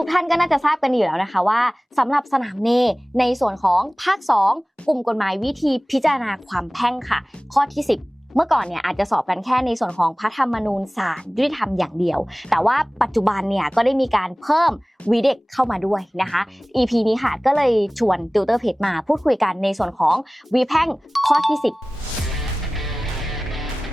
ทุกท่านก็น่าจะทราบกันอยู่แล้วนะคะว่าสำหรับสนามเนในส่วนของภาค 2 กลุ่มกฎหมายวิธีพิจารณาความแพ่งค่ะ ข้อที่ 10เมื่อก่อนเนี่ยอาจจะสอบกันแค่ในส่วนของพระธรรมนูญศาลยุติธรรมอย่างเดียว แต่ว่าปัจจุบันเนี่ยก็ได้มีการเพิ่มวีเด็กเข้ามาด้วยนะคะ EP นี้ค่ะก็เลยชวนติวเตอร์เพจมาพูดคุยกันในส่วนของวีแพ่งข้อที่ 10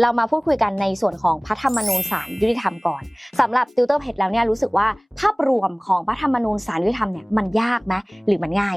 เรามาพูดคุยกันในส่วนของพระธรรมนูญสารยุติธรรมก่อนสำหรับติวเตอร์เพจแล้วเนี่ยรู้สึกว่าภาพรวมของพระธรรมนูญสารยุติธรรมเนี่ยมันยากไหมหรือมันง่าย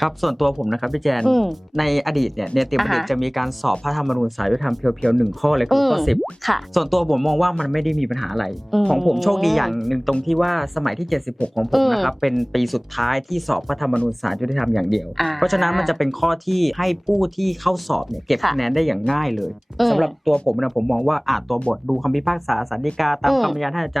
ครับส่วนตัวผมนะครับพี่แจน อืม ในอดีตเนี่ยเนติบัณฑิตอ่าฮะ จะมีการสอบพระธรรมนูญสายยุติธรรมเพียวๆหนึ่งข้อเลยคือข้ออืมสิบ ค่ะ ส่วนตัวผมมองว่ามันไม่ได้มีปัญหาอะไร อืมของผมโชคดีอย่างหนึ่งตรงที่ว่าสมัยที่ 76 ของผมอืมนะครับ เป็นปีสุดท้ายที่สอบพระธรรมนูญสารยุติธรรมอย่างเดียว อ่าเพราะฉะนั้นมันจะเป็นข้อที่ให้ผู้ที่เข้าสอบเนี่ยเก็บค่ะคะแนนได้อย่างง่ายเลยอืมสำหรับตัวผมนะผมมองว่าอ่านตัวบทดูคำพิพากษาสันติกาตามอืม คำบรรยายท่านอาจ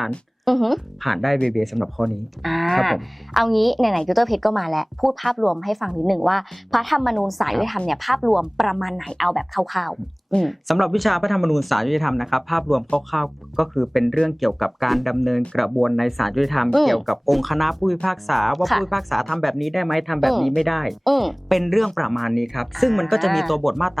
ารย์ อือหือผ่านได้เบเบสำหรับข้อนี้อ่าครับผม เอางี้ไหนๆติวเตอร์เพจก็มาแล้ว พูดภาพรวมให้ฟังนิดหนึ่งว่า พระธรรมนูญสายยุติธรรมเนี่ยภาพรวมประมาณไหนเอาแบบคร่าวๆอืม สำหรับวิชาพระธรรมนูญศาลยุติธรรมนะครับภาพรวมคร่าวๆก็คือเป็นเรื่องเกี่ยวกับการดำเนินกระบวนในศาลยุติธรรม อืมเกี่ยวกับองค์คณะผู้พิพากษาว่าค่ะผู้พิพากษาทำแบบนี้ได้ไหมทำแบบนี้อืม ไม่ได้ อืม เป็นเรื่องประมาณนี้ครับ ซึ่งมันก็จะมีตัวบทมาต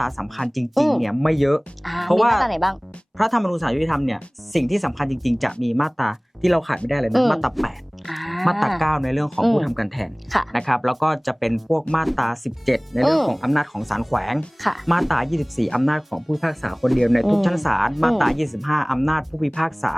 ราสำคัญจอืริงม ๆเนี่ยไม่เยอะ อ่าเพราะว่า มีมตราไหนบ้าง พระธรรมนูญศาลยุติธรรมเนี่ยสิ่งที่สำคัญจริง ๆ จะมีมาตราที่เราขาดไม่ได้เลยอืนะมมาตราอ่8มาตรา 9 ในเรื่องของอืมผู้ทำการแทนค่ะนะครับแล้วก็จะเป็นพวกมาตรา 17 ในเรื่องอืมของอำนาจของศาลแขวงค่ะมาตรา 24อำนาจของผู้พิพากษาคนเดียวในทุกอืมชั้นศาลมาตรา 25อำนาจผู้พิพากษา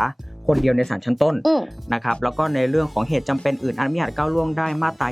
คนเดียวในศาลชั้นต้นอืมนะครับแล้วก็ในเรื่องของเหตุจำเป็นอื่นอันไม่อาจก้าวล่วงได้มาตรา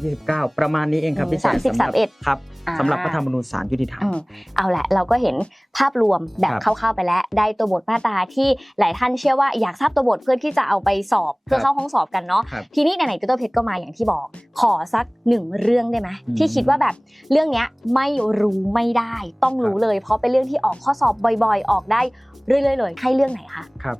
28 29 ประมาณนี้เองครับอืมพี่แสน30สำหรั31ครับอ่าสำหรับพระธรรมนูญศาลยุติธรรมอืมเอาละเราก็เห็นภาพรวมแบบครับคร่าวๆไปแล้วได้ตัวบทมาตราที่หลายท่านเชื่อว่าอยากทราบตัวบทเพื่อที่จะเอาไปสอบเพื่อครับเข้าห้องสอบกันเนาะครับทีนี้ไหนๆติวเตอร์เพชรก็มาอย่างที่บอก ขอสักหนึ่งเรื่องได้ไหมอืมที่คิดว่าแบบเรื่องเนี้ยไม่รู้ไม่ได้ ต้องรู้เลย เพราะเป็นเรื่องที่ออกข้อสอบบ่อย ๆ ออกได้เรื่อยๆเลยให้เรื่องไหนคะครับ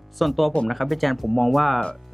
ส่วนตัวผมนะครับพี่แจนผมมองว่า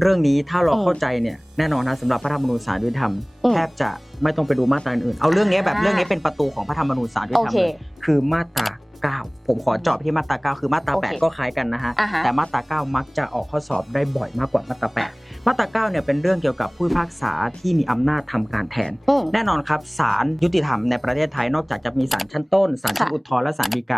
เรื่องนี้ถ้าเราอืมเข้าใจเนี่ยแน่นอนนะสำหรับพระธรรมนูญศาลยุติธรรมอืมแทบจะไม่ต้องไปดูมาตราอื่นๆเอาเรื่องนี้แบบอ่าเรื่องนี้เป็นประตูของพระธรรมนูญศาลยุโอติธรรมเคเลยคือมาตรา9ผมขอเจาะที่มาตรา9คือมาตราโอเค8ก็คล้ายกันนะฮะอ่าฮะแต่มาตรา9มักจะออกข้อสอบได้บ่อยมากกว่ามาตรา8 มาตรา 9 เนี่ยเป็นเรื่องเกี่ยวกับผู้พิพากษาที่มีอำนาจทำการแทนอืมแน่นอนครับศาลยุติธรรมในประเทศไทยนอกจากจะมีศาลชั้นต้นศาลชั้นค่ะอุทธรณ์และศาลฎีก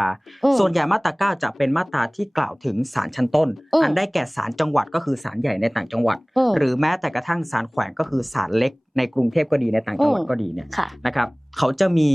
าอืมส่วนใหญ่มาตรา 9 จะเป็นมาตราที่กล่าวถึงศาลชั้นต้นอืมอันได้แก่ศาลจังหวัดก็คือศาลใหญ่ในต่างจังหวัดมหรือแม้แต่กระทั่งศาลแขวงก็คือศาลเล็กในกรุงเทพก็ดีในต่างจังหวัดอืมก็ดีเนี่ยค่ะนะครับเขาจะมี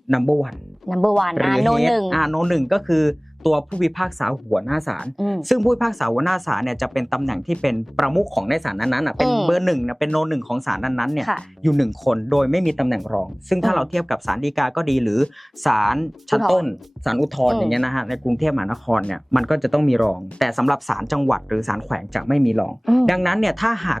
number one number one หรืออ่าโน head หนึ่งอ่าโนหนึ่งก็คือ ตัวผู้พิพากษาหัวหน้าศาลอืมซึ่งผู้พิพากษาหัวหน้าศาลเนี่ยจะเป็นตำแหน่งที่เป็นประมุขของในศาลนั้นๆอะเป็นอืมเบอร์หนึ่งนะเป็นโนหนึ่งของศาลนั้นๆเนี่ยค่ะอยู่หนึ่งคนโดยไม่มีตำแหน่งรอง ซึ่งถ้าอืมเราเทียบกับศาลฎีกาก็ดีหรือศาลชั้นต้นศาลอุทธรอืณ์มอย่างเงี้ยนะฮะในกรุงเทพมหานครเนี่ยมันก็จะต้องมีรอง แต่สำหรับศาลจังหวัดหรือศาลแขวงจะไม่มีรองอืมดังนั้นเนี่ยถ้าหาก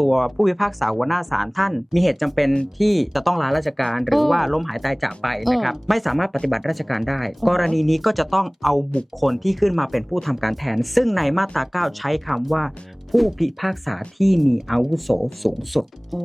ตัวผู้พิพากษาหัวหน้าศาลท่าน มีเหตุจำเป็นที่จะต้องลาราชการ หรืออมว่าล้มหายตายจากไปนะครับไม่สามารถปฏิบัติราชการได้อืมกรณีนี้ก็จะต้องเอาบุคคลที่ขึ้นมาเป็นผู้ทำการแทน ซึ่งในมาตรา 9 ใช้คำว่า ผู้พิพากษาที่มีอาวุโสสูงสุดอื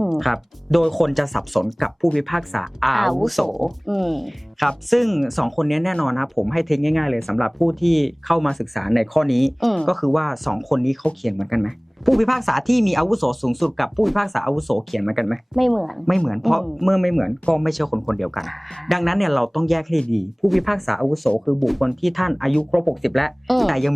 มครับ โดยคนจะสับสนกับผู้พิพากษาอาอาวุวุโสโสอืมครับ ซึ่งสองคนนี้แน่นอนนะครับผมให้เทคง่ายๆเลยสำหรับผู้ที่เข้ามาศึกษาในข้อนี้อืมก็คือว่าสองคนนี้เขาเขียนเหมือนกันไหม ผู้พิพากษาที่มีอาวุโสสูงสุดกับผู้พิพากษาอาวุโสเขียนเหมือนกันไหมไม่เหมือน ไม่เหมือนเพราะอืมเมื่อไม่เหมือนก็ไม่ใช่คนคนเดียวกัน ดังนั้นเนี่ยเราต้องแยกให้ดีๆผู้พิพากษาอาวุโสคือบุคคลที่ท่านอายุครบ 60 แล้วอืมแต่ยัง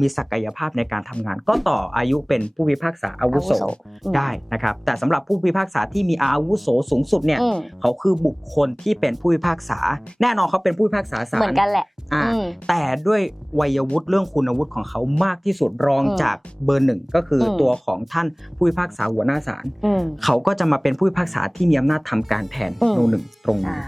มีศักยภาพในการทำงาน ก็ต่ออายุเป็นผู้พิพากษาอาวุโสอืมได้นะครับแต่สำหรับผู้พิพากษาที่มีอาวุโสสูงสุดเนี่ยอืมเขาคือบุคคลที่เป็นผู้พิพากษา แน่นอนเขาเป็นผู้พิพากษาศาลเหมือนกันแหละอ่าอืมแต่ด้วยวัยวุฒิเรื่องคุณวุฒิของเขามากที่สุดรองอืมจากเบอร์หนึ่งก็คืออมตัวของท่านผู้พิพากษาหัวหน้าศาลอืมเขาก็จะมาเป็นผู้พิพากษาที่มีอำนาจทำการแทนอืมโนหนึ่งตรงนี้อ่า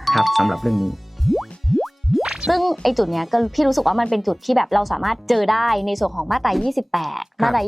ครับสำหรับเรื่องนี้ซึ่งไอ้จุดเนี้ยก็พี่รู้สึกว่ามันเป็นจุดที่แบบเราสามารถเจอได้ในส่วนของมาตรา 28 มาตรา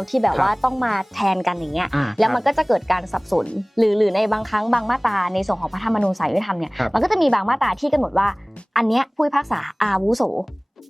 29 ที่แบบครับว่าต้องมาแทนกันอย่างเงี้ยอ่าแล้วมันครับก็จะเกิดการสับสน หรือหรือในบางครั้งบางมาตราในส่วนของพระธรรมนูญสายยุติธรรมเนี่ยครับมันก็จะมีบางมาตราที่กำหนดว่า อันเนี้ยผู้พิพากษาอาวุโส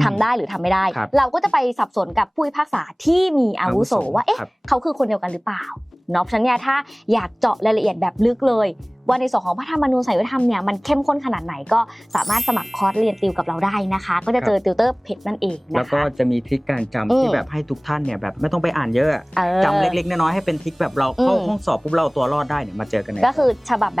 ทำได้หรือทำไม่ได้ครับเราก็จะไปสับสนกับผู้พิพากษาที่มีอาวุโสอาวุโสว่าเอ๊ะครับเขาคือคนเดียวกันหรือเปล่าเนาะเพราะฉะนั้นเนี่ยถ้าอยากเจาะรายละเอียดแบบลึกเลยว่าในส่วนของพระธรรมนูญสายวิธรรมเนี่ยมันเข้มข้นขนาดไหนก็สามารถสมัครคอร์สเรียนติวกับเราได้นะคะ ก็จะเจอติวเตอร์เพจนั่นเองแล้วนะก็คะจะมีทริคการจำอืมที่แบบให้ทุกท่านเนี่ยแบบไม่ต้องไปอ่านเยอะเออจำเล็กๆน้อยๆให้เป็นทริคแบบเราเข้าอืมห้องสอบปุ๊บเราเอาตัวรอดได้เนี่ยมาเจอกันใน ก็คือฉบับแบ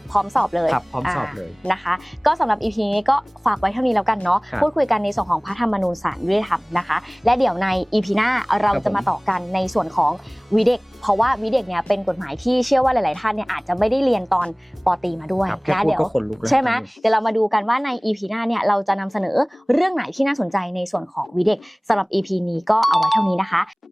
บพร้อมสอบเลยครับพร้อมสอบเลยานะคะ ก็สำหรับ EP นี้ก็ฝากไว้เท่านี้แล้วกันเนาะครับพูดคุยกันในส่วนของพระธรรมนูญสารยุติธรรมนะคะ และเดี๋ยวใน EP หน้าเราครับจะมาต่อกันในส่วนของวิเด็กเพราะว่าวิเด็กเนี่ยเป็นกฎหมายที่เชื่อว่าหลาย ๆ ท่านเนี่ยอาจจะไม่ได้เรียนตอนปอตรีมาด้วยครับแค่นะพูดเดี๋ยวก็ขนลุกแล้วใช่ไหมตอนนี้เดี๋ยวเรามาดูกันว่าใน EP หน้าเนี่ยเราจะนำเสนอเรื่องไหนที่น่าสนใจในส่วนของวิเด็กสำหรับ EP นี้ก็เอาไว้เท่านี้นะคะ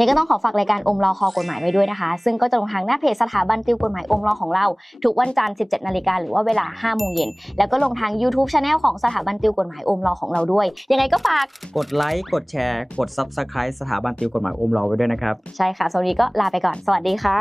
ยังก็ต้องขอฝากรายการอมรอคอกฎหมายไว้ด้วยนะคะ ซึ่งก็จะลงทางหน้าเพจสถาบันติวกฎหมายอมรอของเรา ทุกวันจันทร์ 17 นาฬิกาหรือว่าเวลา 5 โมงเย็น แล้วก็ลงทาง YouTube Channel ของสถาบันติวกฎหมายอมรอของเราด้วย ยังไงก็ฝาก กดไลค์ กดแชร์ กด Subscribe สถาบันติวกฎหมายอมรอไว้ด้วยนะครับ ใช่ค่ะสวัสดีก็ลาไปก่อน สวัสดีค่ะ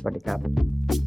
สวัสดีครับ